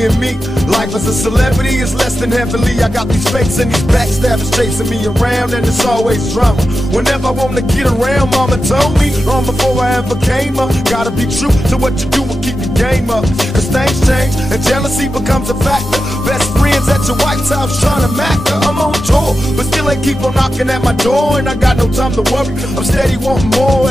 Life as a celebrity is less than heavenly. I got these fakes and these backstabbers chasing me around, and it's always drama. Whenever I wanna get around, mama told me long before I ever came up. Gotta be true to what you do and keep your game up. Cause things change and jealousy becomes a factor. Best at your wife's House trying to mac her. I'm on tour, but still ain't keep on knocking at my door, and I got no time to worry. I'm steady wanting more.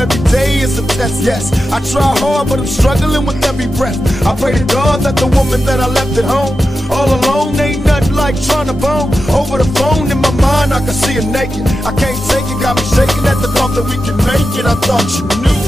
Every day is a test, yes. I try hard, but I'm struggling with every breath. I pray to God that the woman that I left at home all alone ain't nothing like trying to bone. Over the phone in my mind, I can see her naked. I can't take it, got me shaking at the thought that we can make it. I thought you knew.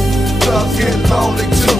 Thugs get lonely too.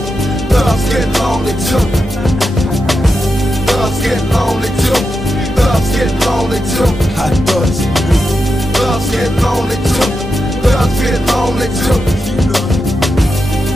Thugs get lonely too.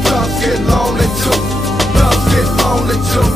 Thugs get lonely too. Thugs get lonely too.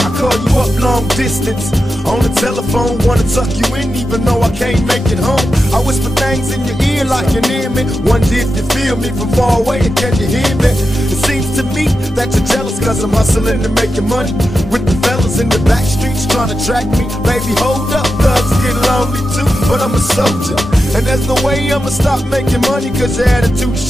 I call you up long distance on the telephone, wanna tuck you in even though I can't make it home. I whisper things in your ear like you near me. Wonder if you feel me from far away and can you hear me? It seems to me that you're jealous cause I'm hustling and making money with the fellas in the back streets trying to track me. Baby, hold up, thugs get lonely too, but I'm a soldier. And there's no way I'ma stop making money cause your attitude's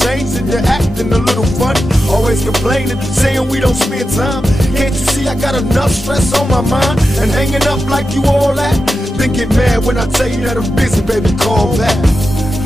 changed and you're acting a little funny. Always complaining, saying we don't spend time. Can't you see I got enough stress on my mind and hanging up like you all that? Then get mad when I tell you that I'm busy, baby, call back.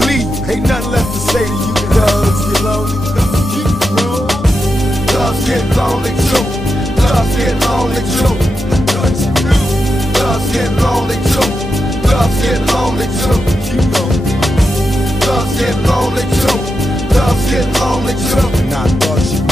Leave, ain't nothing left to say to you. Thugs get lonely. Thugs get lonely too. Get lonely too. Thugs get lonely too. And I thought you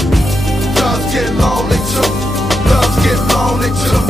get lonely too. Thugs get lonely too.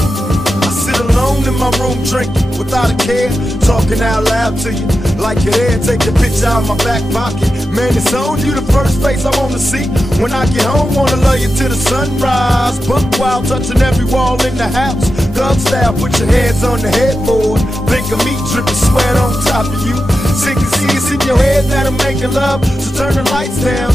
I sit alone in my room drinking without a care, talking out loud to you. Like you're there, take the picture out of my back pocket. Man, it's on you the first face I wanna see. When I get home, wanna love you till the sunrise. Buck wild, touching every wall in the house. Thug style, put your hands on the headboard. Think of me dripping sweat on top of you. Sick and see it's in your head that I'm making love. So turn the lights down.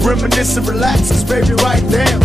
Reminisce and relax, 'cause baby, right now.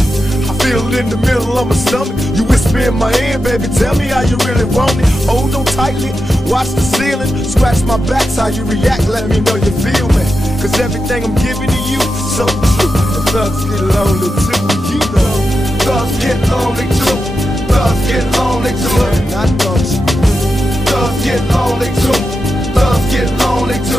I feel it in the middle of my stomach. You whisper in my ear, baby, tell me how you really want it. Hold on tightly, watch the ceiling, scratch my back's how you react, let me know you feel me. Cause everything I'm giving to you so true. And thugs get lonely too, you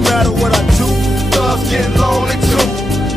no matter what I do, Thugs get lonely too.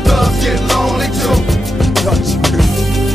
Thugs get lonely too. you knew.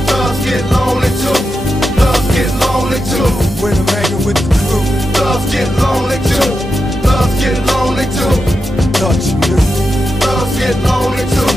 Thugs get lonely too. Thugs get lonely too. When I'm hanging with the crew, Thugs get lonely too. Thugs get lonely too. you knew. Thugs get lonely too.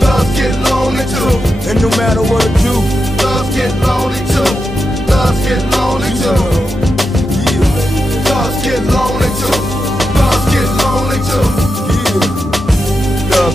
Thugs get lonely too. And no matter what I do, Thugs get lonely too.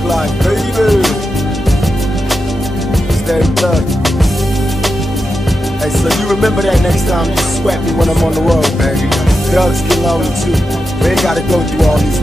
Life, baby. Stay thug. Hey, so you remember that next time you sweat me when I'm on the road, baby. Thugs get lonely too. We ain't gotta go through all these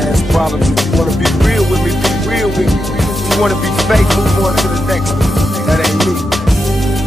ass problems. If you wanna be real with me, be real with me. If you wanna be fake, move on to the next one. That ain't me.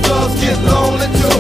Thugs get lonely too.